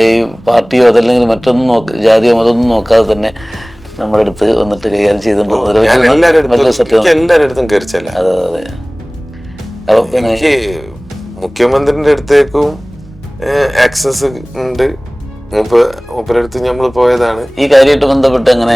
ഈ പാർട്ടിയോ അതല്ലെങ്കിൽ മറ്റൊന്നും നോക്ക ജാതിയോ മതമൊന്നും നോക്കാതെ തന്നെ നമ്മുടെ അടുത്ത് വന്നിട്ട് കൈകാര്യം ചെയ്തിട്ടുണ്ട് എല്ലാവരുടെ അടുത്തും കയറിച്ചല്ല അതെ അതെ. അപ്പൊ പിന്നെ മുഖ്യമന്ത്രിന്റെ അടുത്തേക്കും ആക്സസ് ഉണ്ട്. മുമ്പ് മൂപ്പരടുത്ത് നമ്മൾ പോയതാണ്. ഈ കാര്യമായിട്ട് ബന്ധപ്പെട്ട് അങ്ങനെ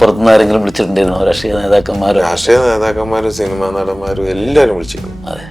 പുറത്തുനിന്ന് ആരെങ്കിലും വിളിച്ചിട്ടുണ്ടായിരുന്നോ? രാഷ്ട്രീയ നേതാക്കന്മാരോ? രാഷ്ട്രീയ നേതാക്കന്മാരും സിനിമാ നടന്മാരും എല്ലാവരും വിളിച്ചിരുന്നു. അതെ.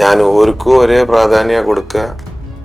ഞാൻ ഓർക്കും ഒരേ പ്രാധാന്യ കൊടുക്കുക.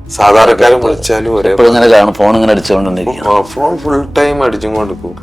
സാധാരണക്കാരും വിളിച്ചാലും ഒരേ എപ്പോഴും ഇങ്ങനെ കാണും. ഫോൺ ഇങ്ങനെ അടിച്ചുകൊണ്ടിരിക്കും. ഫോൺ ഫുൾ ടൈം അടിച്ചും കൊടുക്കും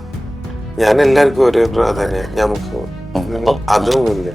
ഞാൻ എല്ലാവർക്കും ഒരേ പ്രാധാന്യം. നമുക്ക് അതൊന്നുമില്ല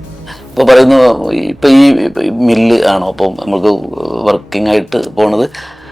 ഇപ്പൊ പറയുന്നു ഇപ്പൊ ഈ ഇപ്പൊ മില്ല് ആണോ? അപ്പം നമുക്ക് വർക്കിംഗ് ആയിട്ട് പോണത്?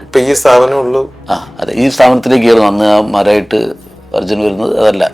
ഇപ്പൊ ഈ സ്ഥാപനം ഉള്ളൂ. ആ അതെ. ഈ സ്ഥാപനത്തിലേക്ക് ആയിരുന്നു അന്ന് ആ മരമായിട്ട് അർജുൻ വരുന്നത് അതല്ല.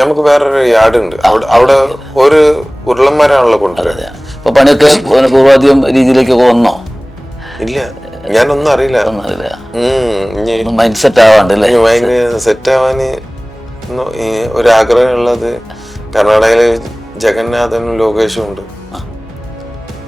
നമുക്ക് വേറൊരു യാർഡ് ഉണ്ട്. അവിടെ ഒരു ഉരുളന്മാരാണല്ലോ കൊണ്ടുവരുന്നത്. അപ്പൊ പണിയൊക്കെ പൂർവാധികം രീതിയിലേക്കൊക്കെ വന്നോ? ഇല്ല. ഞാനൊന്നും അറിയില്ല. ഇനി മൈൻഡ് സെറ്റ് ആവാണ്ട് ഭയങ്കര സെറ്റ് ആവാന് ഒന്ന് ഈ ഒരു ആഗ്രഹമുള്ളത് കർണാടകയിലെ ജഗന്നാഥനും ലോകേഷും ഉണ്ട്.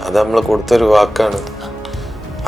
അത് നമ്മൾ കൊടുത്തൊരു വാക്കാണ്.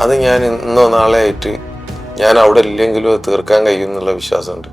അത് ഞാൻ ഇന്നോ നാളെ ആയിട്ട് ഞാൻ അവിടെ ഇല്ലെങ്കിലും അത് തീർക്കാൻ കഴിയും എന്നുള്ള വിശ്വാസമുണ്ട്.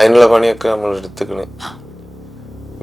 അതിനുള്ള പണിയൊക്കെ നമ്മൾ എടുത്തുക്കണ്.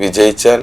വിജയിച്ചാൽ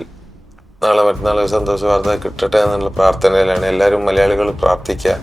നാളെ മറ്റന്നാൾ സന്തോഷ വാർത്ത കിട്ടട്ടെ എന്നുള്ള പ്രാർത്ഥനയിലാണ്. എല്ലാവരും മലയാളികൾ പ്രാർത്ഥിക്കുക.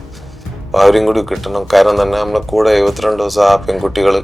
അവരും കൂടി കിട്ടണം. കാരണം തന്നെ നമ്മളെ കൂടെ എഴുപത്തിരണ്ട് ദിവസം ആ പെൺകുട്ടികൾ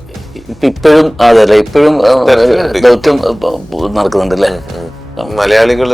ഇപ്പോഴും അതെ അല്ലേ ഇപ്പോഴും നടക്കുന്നുണ്ടല്ലേ? ദൗത്യം നന്ദിയുള്ള മലയാളികൾ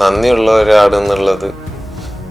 നന്ദിയുള്ളവരാണെന്നുള്ളത്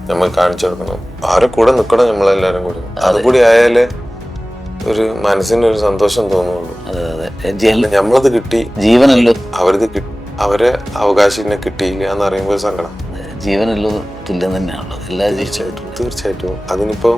നമ്മൾ കാണിച്ചു കൊടുക്കണം. ആരെ കൂടെ നിൽക്കണം നമ്മളെല്ലാരും കൂടി. അതുകൂടി ആയാലേ ഒരു മനസ്സിന് ഒരു സന്തോഷം തോന്നുള്ളൂ. നമ്മളത് കിട്ടി. ജീവനല്ലോ. അവരത് കിട്ടി അവരെ അവകാശിനെ കിട്ടിയില്ല എന്ന് പറയുമ്പോൾ സങ്കടം. ജീവനല്ലോ തുല്യം തന്നെയാണല്ലോ എല്ലാ തീർച്ചയായിട്ടും തീർച്ചയായിട്ടും. അതിനിപ്പോ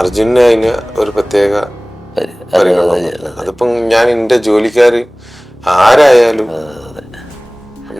അർജുനെ അതിന് ഒരു പ്രത്യേക അതെ, അതിപ്പം ഞാൻ എന്റെ ജോലിക്കാര് ആരായാലും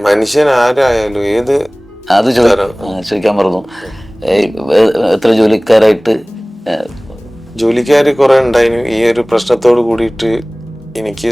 മനുഷ്യൻ ആരായാലും ഏത് അത് ചോദിക്കാൻ പറഞ്ഞു എത്ര ജോലിക്കാരായിട്ട് ജോലിക്കാർ കുറെ ഉണ്ടായിരുന്നു ഈ ഒരു പ്രശ്നത്തോട് കൂടിയിട്ട് എനിക്ക്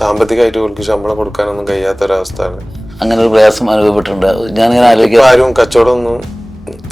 സാമ്പത്തികമായിട്ട് അവർക്ക് ശമ്പളം കൊടുക്കാനൊന്നും കഴിയാത്തൊരവസ്ഥയാണ്. അങ്ങനെ ഒരു പ്രയാസം അനുഭവപ്പെട്ടിട്ടുണ്ട്. ഞാനിങ്ങനെ ആലോചിക്കും ആരും കച്ചവടം ഒന്നും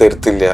തരുത്തില്ല.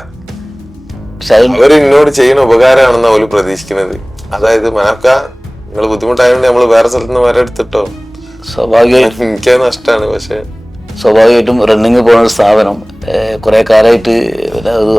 അവർ എന്നോട് ചെയ്യുന്ന ഉപകാരമാണെന്ന് അവർ പ്രതീക്ഷിക്കുന്നത്. അതായത് മനക്ക നിങ്ങൾ ബുദ്ധിമുട്ടായതുകൊണ്ട് നമ്മൾ വേറെ സ്ഥലത്ത് നിന്ന് വരെ എടുത്തിട്ടോ സ്വാഭാവികമായിട്ടും എനിക്ക് നഷ്ടമാണ് പക്ഷെ സ്വാഭാവികമായിട്ടും റണ്ണിങ് പോകുന്ന ഒരു സ്ഥാപനം കുറെ കാലമായിട്ട്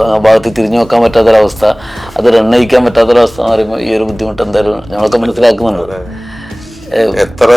ആ ഭാഗത്ത് തിരിഞ്ഞു നോക്കാൻ പറ്റാത്തൊരവസ്ഥ അത് റണ്ണയിക്കാൻ പറ്റാത്തൊരവസ്ഥ എന്ന് പറയുമ്പോൾ ഈ ഒരു ബുദ്ധിമുട്ട് എന്തായാലും ഞങ്ങളൊക്കെ മനസ്സിലാക്കുന്നുണ്ട്. എത്ര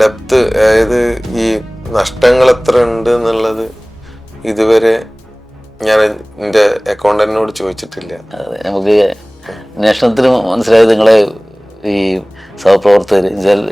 ഡെപ്ത് അതായത് ഈ നഷ്ടങ്ങൾ എത്ര ഉണ്ട് എന്നുള്ളത് ഇതുവരെ ഞാൻ എന്റെ അക്കൗണ്ടന്റിനോട് ചോദിച്ചിട്ടില്ല. നമുക്ക് അന്വേഷണത്തിന് മനസ്സിലായത് നിങ്ങളെ ഈ സഹപ്രവർത്തകർ എന്നുവെച്ചാൽ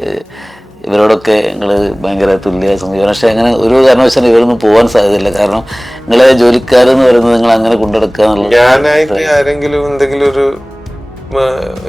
ഇവരോടൊക്കെ നിങ്ങൾ ഭയങ്കര തുല്യ സമീപനം. പക്ഷെ അങ്ങനെ ഒരു കാരണവശാലും ഇവരൊന്നും പോകാൻ സാധ്യതയില്ല. കാരണം നിങ്ങളെ ജോലിക്കാരെന്ന് പറയുന്നത് നിങ്ങൾ അങ്ങനെ കൊണ്ടെടുക്കുക ഞാനായിട്ട് ആരെങ്കിലും എന്തെങ്കിലും ഒരു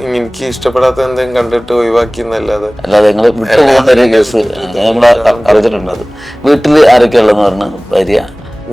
എനിക്ക് ഇഷ്ടപ്പെടാത്ത എന്തെങ്കിലും കണ്ടിട്ട് ഒഴിവാക്കി എന്നല്ലാതെ. അല്ലാതെ നിങ്ങൾ വിട്ടു പോകുന്ന ഒരു കേസ് നമ്മൾ അറിഞ്ഞിട്ടുണ്ട് അത്. വീട്ടിൽ ആരൊക്കെയുള്ളതെന്ന് പറഞ്ഞു ഭാര്യ?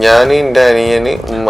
ഞാൻ എന്റെ അനിയന് ഉമ്മ.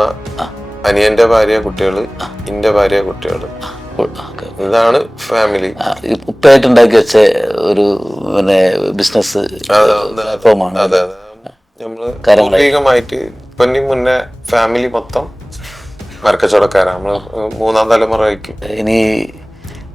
അനിയന്റെ ഭാര്യ കുട്ടികൾ. എന്റെ ഭാര്യ കുട്ടികൾ. ഇതാണ് ഫാമിലി. ഉപ്പായിട്ട് ഉണ്ടാക്കി വെച്ച ഒരു പിന്നെ ബിസിനസ് പ്ലാറ്റ്ഫോമാണ്. അതെ നമ്മൾ മുന്നേ ഫാമിലി മൊത്തം മരക്കച്ചവടക്കാരാ നമ്മൾ മൂന്നാം തലമുറ ഇനി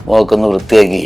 നോക്കൊന്ന് വൃത്തിയാക്കി.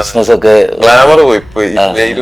ബിസിനസ് ഒക്കെ ഗ്ലാമർ പോയി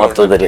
മൊത്തത്തിൽ.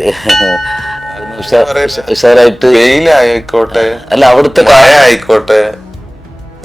ഉഷാറായിട്ട് വെയിലായിക്കോട്ടെ. അല്ല അവിടുത്തെ ആയിക്കോട്ടെ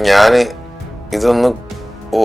ഞാൻ ഇതൊന്നും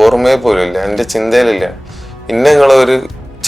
ഓർമ്മയെ പോലും ഇല്ല എന്റെ ചിന്തയിലില്ല. ഇന്ന നിങ്ങളെ ഒരു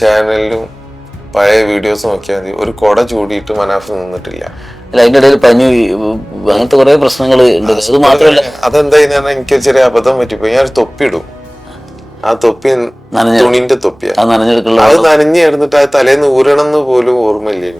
ചാനലിലും പഴയ വീഡിയോസ് നോക്കിയാൽ മതി. ഒരു കൊട ചൂടിയിട്ട് മനാഫ് നിന്നിട്ടില്ല. അല്ല അതിന്റെ ഇടയിൽ പനി അങ്ങനത്തെ കുറെ പ്രശ്നങ്ങൾ ഉണ്ട്. അത് മാത്രമല്ല അതെന്താ എനിക്ക് ചെറിയ അബദ്ധം പറ്റിപ്പോയി. ഞാൻ ഒരു തൊപ്പി ഇടും. ആ തൊപ്പി തുണിന്റെ തൊപ്പിയാ. അത് നനഞ്ഞെടുക്കുള്ള അത് നനഞ്ഞു കിടന്നിട്ട് ആ തലേന്ന് എന്ന് പോലും ഓർമ്മയില്ലേ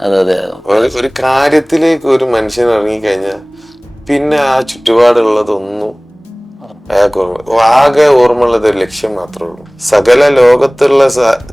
അതെ അതെ. ഒരു കാര്യത്തിലേക്ക് ഒരു മനുഷ്യൻ ഇറങ്ങിക്കഴിഞ്ഞാൽ പിന്നെ ആ ചുറ്റുപാടുള്ളതൊന്നും അയാൾക്ക് ഓർമ്മ ആകെ ഓർമ്മയുള്ളത് ഒരു ലക്ഷ്യം മാത്രമേ ഉള്ളൂ. സകല ലോകത്തുള്ള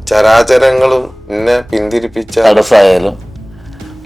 ചരാചരങ്ങളും എന്നെ പിന്തിരിപ്പിച്ച തടസ്സായാലും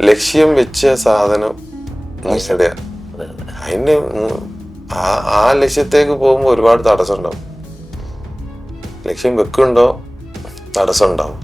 ലക്ഷ്യം വെച്ച സാധനം അതിന് ആ ആ ലക്ഷ്യത്തേക്ക് പോകുമ്പോൾ ഒരുപാട് തടസ്സം ഉണ്ടാവും ലക്ഷ്യം വെക്കുന്നുണ്ടോ? തടസ്സം ഉണ്ടാവും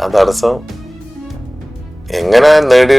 ആ തടസ്സം എങ്ങനെ നേടി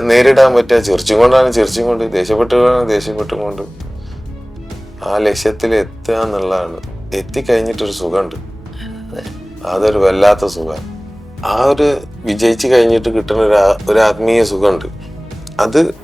നേരിടാൻ പറ്റുക? ചിർച്ചും കൊണ്ടാണ് ചിർച്ചും കൊണ്ട്. ദേഷ്യപ്പെട്ടുകൊണ്ടാണ് ദേഷ്യപ്പെട്ടും കൊണ്ട്. ആ ലക്ഷ്യത്തിൽ എത്തുക എന്നുള്ളതാണ്. എത്തിക്കഴിഞ്ഞിട്ടൊരു സുഖമുണ്ട്. അതൊരു വല്ലാത്ത സുഖം. ആ ഒരു വിജയിച്ച് കഴിഞ്ഞിട്ട് കിട്ടുന്ന ഒരു ഒരു ആത്മീയ സുഖമുണ്ട്. അത്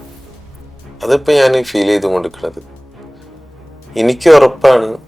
അതിപ്പോൾ ഞാൻ ഫീൽ ചെയ്ത് കൊണ്ടിരിക്കുന്നത് എനിക്ക് ഉറപ്പാണ്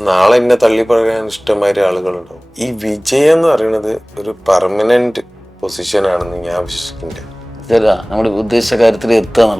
നാളെ എന്നെ തള്ളി പറയാൻ ഇഷ്ടമായ ആളുകളുണ്ടാവും. ഈ വിജയം എന്ന് പറയുന്നത് ഒരു പെർമനന്റ് പൊസിഷൻ ആണെന്ന് ഞാൻ വിശ്വസിക്കുന്നുണ്ട് നമ്മുടെ ഉദ്ദേശിച്ച കാര്യത്തിൽ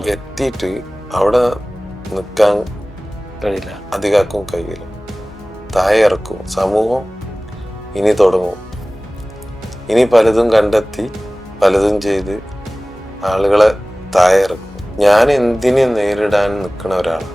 എത്തിയിട്ട് അവിടെ നിൽക്കാൻ കഴിയില്ല. അധികാക്കും കഴിയില്ല. താഴെ ഇറക്കും. സമൂഹം ഇനി തുടങ്ങും. ഇനി പലതും കണ്ടെത്തി പലതും ചെയ്ത് ആളുകളെ താഴെ ഇറക്കും. ഞാൻ എന്തിനെ നേരിടാൻ നിൽക്കുന്ന ഒരാളാണ്?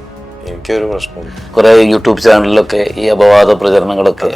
എനിക്കൊരു പ്രശ്നമില്ല. കുറെ യൂട്യൂബ് ചാനലിലൊക്കെ ഈ അപവാദ പ്രചരണങ്ങളൊക്കെ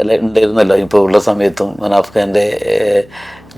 എല്ലാം ഉണ്ടായിരുന്നല്ലോ. ഇപ്പോൾ ഉള്ള സമയത്തും മനാഫ്ഖാന്റെ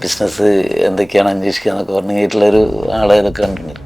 ബിസിനസ് എന്തൊക്കെയാണ് അന്വേഷിക്കുക എന്നൊക്കെ പറഞ്ഞിട്ടുള്ളൊരു ആളെ ഇതൊക്കെ കണ്ടിട്ടുണ്ട്.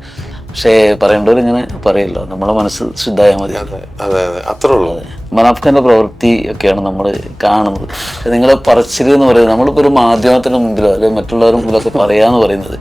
പക്ഷേ പറയേണ്ടവർ ഇങ്ങനെ പറയല്ലോ. നമ്മളെ മനസ്സ് ശുദ്ധമായാൽ മതി. അത്ര അതെ അതെ. അത്രേ ഉള്ളൂ. മനാഫ്ഖാന്റെ പ്രവൃത്തി ഒക്കെയാണ് നമ്മൾ കാണുന്നത്. നിങ്ങളെ പറച്ചിൽ എന്ന് പറയുന്നത് നമ്മളിപ്പോൾ ഒരു മാധ്യമത്തിന് മുമ്പിലോ അല്ലെങ്കിൽ മറ്റുള്ളവരുടെ മുമ്പിലൊക്കെ പറയാന്ന് പറയുന്നത്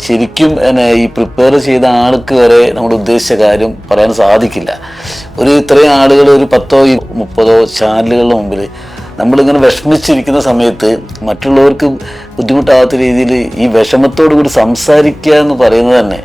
ശരിക്കും എന്നെ ഈ പ്രിപ്പയർ ചെയ്ത ആൾക്ക് വരെ നമ്മൾ ഉദ്ദേശിച്ച കാര്യം പറയാൻ സാധിക്കില്ല. ഒരു ഇത്രയും ആളുകൾ ഒരു പത്തോ മുപ്പതോ ചാനലുകളുടെ മുമ്പിൽ നമ്മളിങ്ങനെ വിഷമിച്ചിരിക്കുന്ന സമയത്ത് മറ്റുള്ളവർക്ക് ബുദ്ധിമുട്ടാകാത്ത രീതിയിൽ ഈ വിഷമത്തോടു കൂടി സംസാരിക്കുക എന്ന് പറയുന്നത് തന്നെ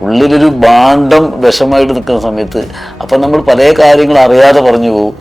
ഉള്ളിലൊരു ഭാണ്ഡം വിഷമായിട്ട് നിൽക്കുന്ന സമയത്ത് അപ്പൊ നമ്മൾ പല കാര്യങ്ങൾ അറിയാതെ പറഞ്ഞു പോകും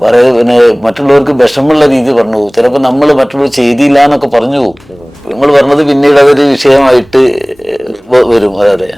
പറയ പിന്നെ മറ്റുള്ളവർക്ക് വിഷമുള്ള രീതി പറഞ്ഞു പോകും ചിലപ്പോൾ നമ്മൾ മറ്റുള്ളവർ ചെയ്തില്ല എന്നൊക്കെ പറഞ്ഞു പോകും നമ്മൾ പറഞ്ഞത് പിന്നീട് അതൊരു വിഷയമായിട്ട് വരും. അതെ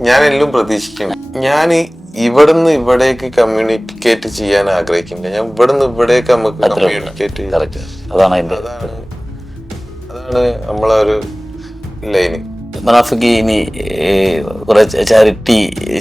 ഞാൻ എല്ലാം പ്രതീക്ഷിക്കണം ഞാൻ ഇവിടുന്ന് ഇവിടേക്ക് കമ്മ്യൂണിക്കേറ്റ് ചെയ്യാൻ ആഗ്രഹിക്കുന്നില്ല. ഞാൻ ഇവിടുന്ന് ഇവിടേക്ക് നമുക്ക് കമ്മ്യൂണിക്കേറ്റ് ചെയ്യാം. അതാണ് അതിന്റെ അതാണ് അതാണ് നമ്മളെ ഒരു ലൈന് മനാഫിക്ക് ഇനി കുറെ ചാരിറ്റി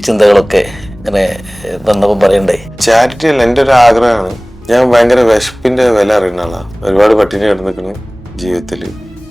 ചിന്തകളൊക്കെ ഇങ്ങനെ വന്നപ്പോൾ പറയണ്ടേ? ചാരിറ്റി അല്ല എന്റെ ഒരു ആഗ്രഹമാണ്. ഞാൻ ഭയങ്കര വിശപ്പിന്റെ വില അറിയുന്ന ആളാണ് ഒരുപാട് പട്ടിണി കിടന്നിരിക്കുന്നു ജീവിതത്തിൽ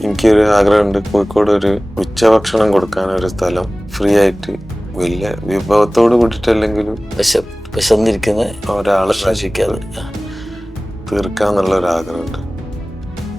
എനിക്കൊരു ആഗ്രഹമുണ്ട് കോഴിക്കോട് ഒരു ഉച്ചഭക്ഷണം കൊടുക്കാൻ ഒരു സ്ഥലം ഫ്രീ ആയിട്ട് വലിയ വിഭവത്തോട് കൂടിയിട്ടല്ലെങ്കിലും വിശ വിശന്നിരിക്കുന്ന ഒരാളെ നശിക്കാതെ തീർക്കാന്നുള്ള ഒരു ആഗ്രഹമുണ്ട്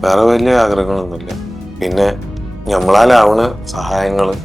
വേറെ വലിയ ആഗ്രഹങ്ങളൊന്നുമില്ല. പിന്നെ നമ്മളാലാവണ സഹായങ്ങൾ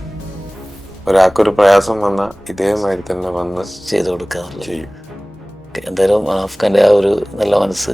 ഒരാൾക്കൊരു പ്രയാസം വന്നാൽ ഇതേമാതിരി തന്നെ വന്ന് ചെയ്തു ചെയ്യും. ഓക്കെ. എന്തായാലും മനാഫ്ഖാന്റെ ആ ഒരു നല്ല മനസ്സ്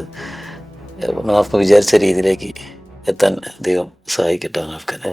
മനാഫ്ഖ വിചാരിച്ച രീതിയിലേക്ക് എത്താൻ ദൈവം സഹായിക്കട്ടെ മനാഫ്ഖാനെ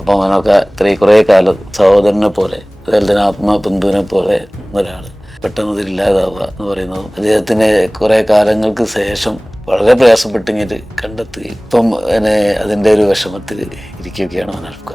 അപ്പോൾ മനോക്ക ഇത്രയും കുറേ കാലം സഹോദരനെ പോലെ അതുപോലെ തന്നെ ആത്മബന്ധുവിനെ പോലെ ഒരാൾ പെട്ടെന്ന് ഇതില്ലാതാവുക എന്ന് പറയുന്നത് അദ്ദേഹത്തിന് കുറേ കാലങ്ങൾക്ക് ശേഷം വളരെ പ്രയാസപ്പെട്ടിങ്ങനെ കണ്ടെത്തി. ഇപ്പം എന്നെ അതിന്റെ ഒരു വിഷമത്തിൽ ഇരിക്കുകയാണ് മനാഫ്ക.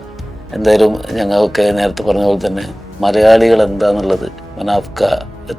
എന്തായാലും ഞങ്ങൾക്ക് നേരത്തെ പറഞ്ഞ പോലെ തന്നെ മലയാളികൾ എന്താന്നുള്ളത് മനാഫ്ക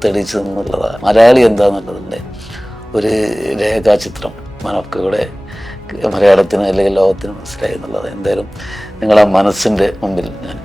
തെളിയിച്ചു എന്നുള്ളതാണ് മലയാളി എന്താന്നുള്ളതിന്റെ ഒരു രേഖാചിത്രം മനാഫ്കയുടെ മലയാളത്തിന് അല്ലെങ്കിൽ ലോകത്തിന് മനസ്സിലായി എന്നുള്ളത് എന്തായാലും നിങ്ങളെ മനസ്സിന്റെ മുമ്പിൽ ഞാൻ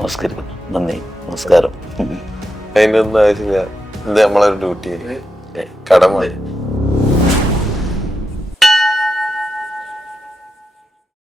നമസ്കരിക്കുന്നു. നന്ദി. നമസ്കാരം. അതിനൊന്നും ആവശ്യമില്ല ഇത് നമ്മളൊരു ഡ്യൂട്ടി കടമ